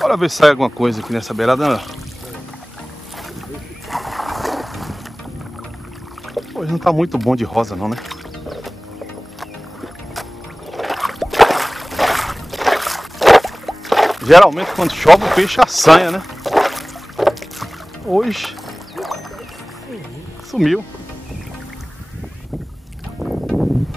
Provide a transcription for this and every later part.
Bora ver se sai alguma coisa aqui nessa beirada, né? Hoje não tá muito bom de rosa não, né? Geralmente quando chove o peixe assanha, né? Hoje sumiu.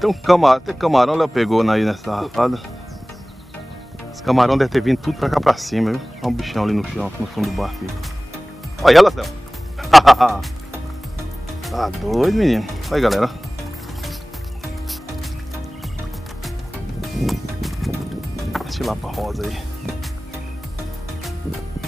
Tem um camarão, tem camarão, Léo pegou aí nessa rafada. Esse camarão deve ter vindo tudo pra cá pra cima, viu? Olha um bichão ali no chão, no fundo do barco. Olha ela, Léo. tá doido, menino. Olha, galera. Lá pra rosa aí.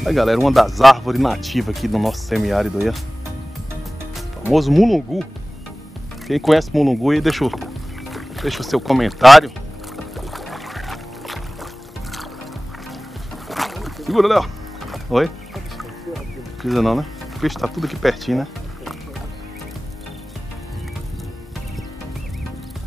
Olha, galera, uma das árvores nativas aqui do nosso semiárido aí, ó. O famoso mulungu. Quem conhece mulungu aí, deixa o Deixa o seu comentário. Segura, Léo. Oi? Não precisa não, né? O peixe tá tudo aqui pertinho, né?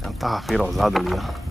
É um tarrafeiro ousado ali, ó.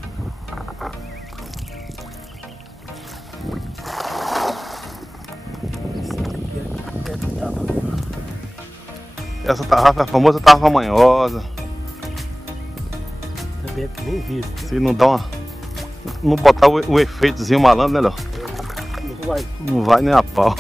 Essa tarrafa é a famosa tarrafa manhosa deve nem visto. Se não dá uma. Não botar o, o efeitozinho malandro, né, Léo? Vai. Não vai nem a pau.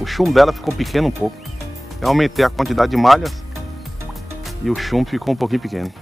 O chumbo dela ficou pequeno um pouco. Eu aumentei a quantidade de malhas e o chumbo ficou um pouquinho pequeno.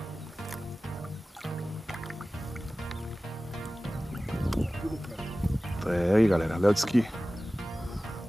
É aí galera, Léo disse que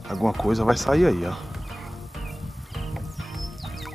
alguma coisa vai sair aí, ó.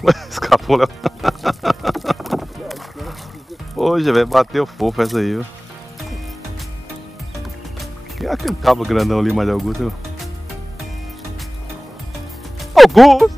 Escapou, Léo. Hoje, velho, bateu fofo essa aí, viu? Quem é aquele cabo grandão ali, mais Augusto? Augusto!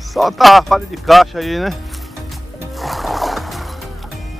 Solta a falha de caixa aí, né?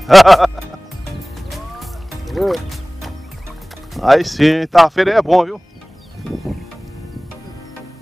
aí sim, tá, feira é bom, viu?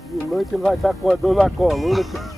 De noite ele vai estar com a dor na coluna.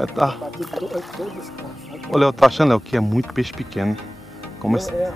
É, tá. Olha, eu tô achando, Léo, que é muito peixe pequeno. Como, essa, É,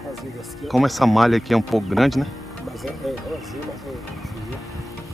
como essa malha aqui é um pouco grande, né? Mas é, é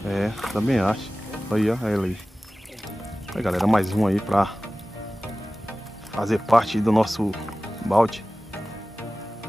é É, também acho. Aí, ó, ela aí. Aí, galera, mais um aí pra fazer parte do nosso balde.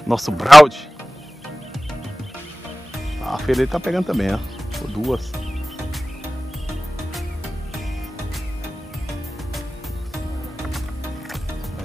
Nosso braude. A feira tá pegando também, ó. Duas.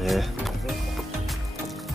É.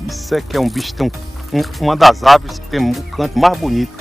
Isso é que é um bicho, tem um, um- uma das aves que tem o canto mais bonito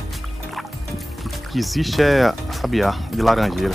que, existe é a sabiá de laranjeira.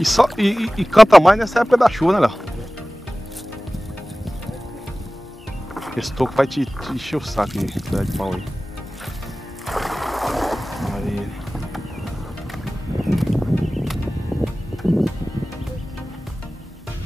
E, só, e, e- canta mais nessa época da chuva, né, Léo? Esse toco vai te, te encher o saco de de pau aí.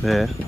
É. É.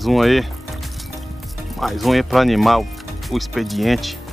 Mais um aí. Mais um aí para animar o, expediente.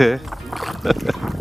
É.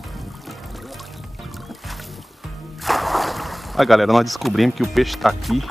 Ah, galera, nós descobrimos que o peixe tá aqui.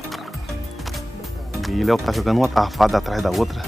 E Léo tá jogando uma tarrafada atrás da outra.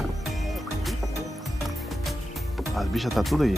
As bichas tá tudo aí.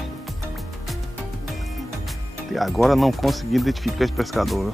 E agora não consegui identificar esse pescador.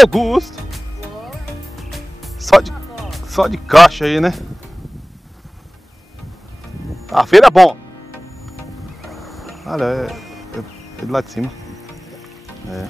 Augusto! Só de, só de caixa aí, né? A feira é bom. Olha, é, é, é de lá de cima. É.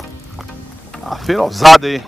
A feira ousada aí.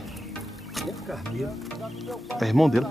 É irmão dele.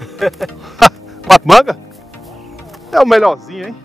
Quatro manga? É o melhorzinho, hein?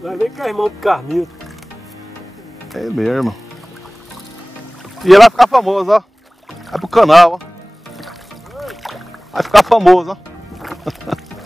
Lá vem com a irmã do Carmilton. É mesmo. E ele vai ficar famoso, ó. Vai pro canal, ó. Vai ficar famoso, ó.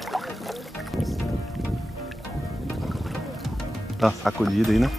Dá uma sacudida aí, né?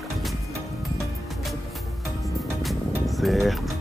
Certo.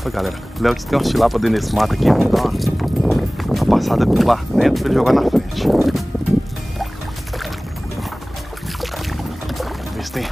Olha galera, o Léo disse tem uma tilapa dentro desse mato aqui, vamos dar uma, uma passada por lá dentro pra ele jogar na frente. Ver se tem.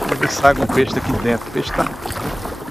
Vamos ver se sai algum peixe daqui dentro. O peixe tá.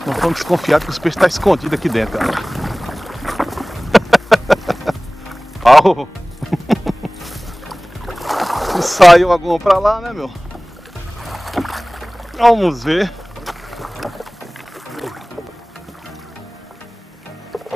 Nós estamos desconfiados que os peixes estão tá escondidos aqui dentro. Pau! se saiu alguma pra lá, né, meu? Vamos ver.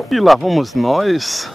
E lá vamos nós.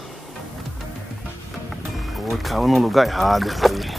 Oi, caiu no lugar errado essa aí.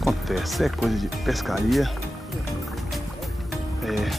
Acontece, é coisa de pescaria. É.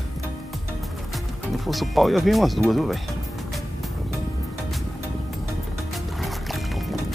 Se não fosse o pau, ia vir umas duas, viu, velho?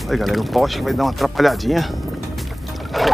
Aí, galera, o pau acho que vai dar uma atrapalhadinha.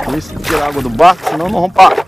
Por tirar a água do barco, senão não parar.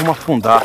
Vamos afundar.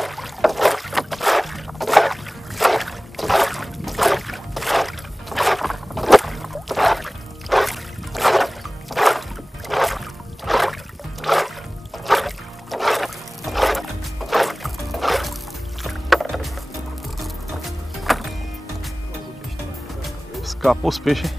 Escapou os peixes.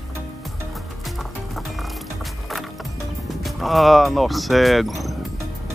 Ah, nó cego.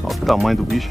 Olha o tamanho do bicho,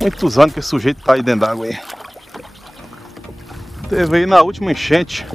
Muitos anos que esse sujeito tá aí dentro d'água aí. Teve aí na última enchente.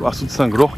O açude sangrou.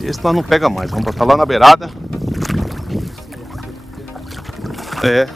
Esse nós não pega mais. Vamos botar lá na beirada. É.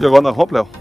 E agora nós vamos, Léo?